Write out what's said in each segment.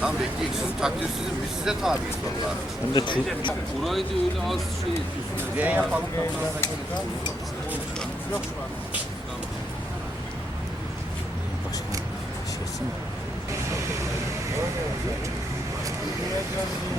Tamam bekleyin. Siz takdir sizin. Biz size tabiiz vallahi. Hem de çok, Burayı da öyle az şey etmişler. Yayın yapalım.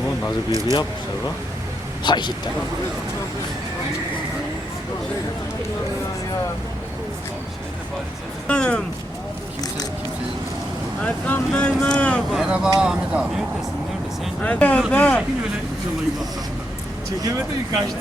Bu nasıl bir yapmışlar bak. Haydi. Kimse, kimse. Erkan Bey merhaba. Merhaba Ahmet abi. Neredesin? Nerede? Sen Merhaba. öyle çalayım Çekemedin kaçtı.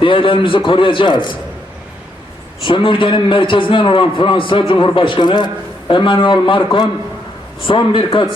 Değerlerimizi koruyacağız. Sömürgenin merkezinden olan Fransa Cumhurbaşkanı Emmanuel Macron son birkaç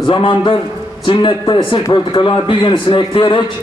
zamandır cinnette esir politikalarına bir yenisini ekleyerek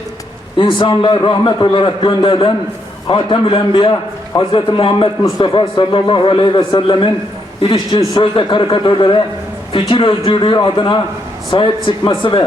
insanlığa rahmet olarak gönderilen Hatemül Enbiya Hz. Muhammed Mustafa sallallahu aleyhi ve sellemin ilişkin sözde karikatürlere fikir özgürlüğü adına sahip çıkması ve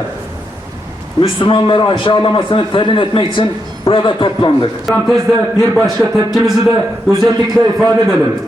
Müslümanları aşağılamasını telin etmek için burada toplandık. Parantezde bir başka tepkimizi de özellikle ifade edelim.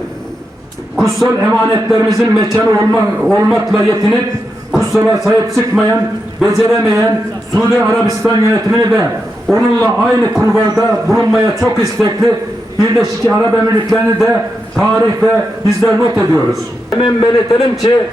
Kutsal emanetlerimizin mekanı olma, olmakla yetinip kutsala sahip çıkmayan, beceremeyen Suudi Arabistan yönetimini ve onunla aynı kulvarda bulunmaya çok istekli Birleşik Arap Emirlikleri'ni de tarih ve bizler not ediyoruz. Hemen belirtelim ki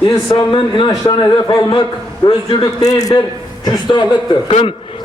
insanlığın inançlarına hedef almak özgürlük değildir, küstahlıktır.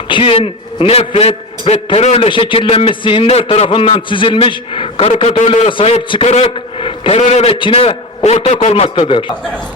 Kin, nefret ve terörle şekillenmiş zihinler tarafından çizilmiş karikatürlere sahip çıkarak teröre ve kine ortak olmaktadır.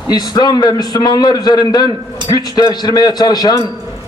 İslam ve Müslümanlar üzerinden güç devşirmeye çalışan,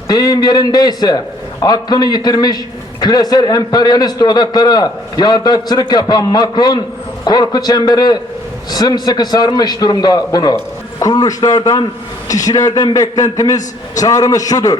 deyim yerindeyse aklını yitirmiş küresel emperyalist odaklara yardakçılık yapan Macron korku çemberi sımsıkı sarmış durumda bunu. Kuruluşlardan, kişilerden beklentimiz, çağrımız şudur.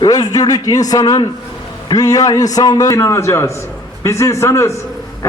Özgürlük insanın, dünya insanlığı inanacağız. Biz insanız,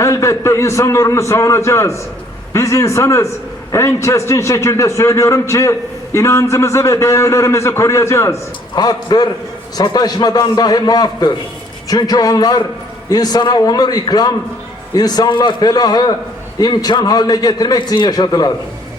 elbette insan nurunu savunacağız. Biz insanız, en keskin şekilde söylüyorum ki inancımızı ve değerlerimizi koruyacağız. Haktır, sataşmadan dahi muaftır. Çünkü onlar insana onur ikram, insanla felahı imkan haline getirmek için yaşadılar.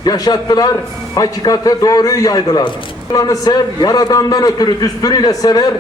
Yaşattılar, hakikati doğruyu yaydılar. Allah'ını sev, yaradandan ötürü düsturuyla sever,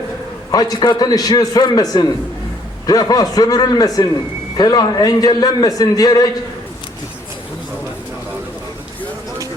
hakikatin ışığı sönmesin, refah sömürülmesin, felah engellenmesin diyerek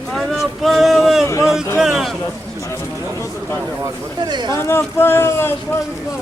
bana para ver banka. Bana para ver banka.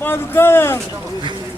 Banka.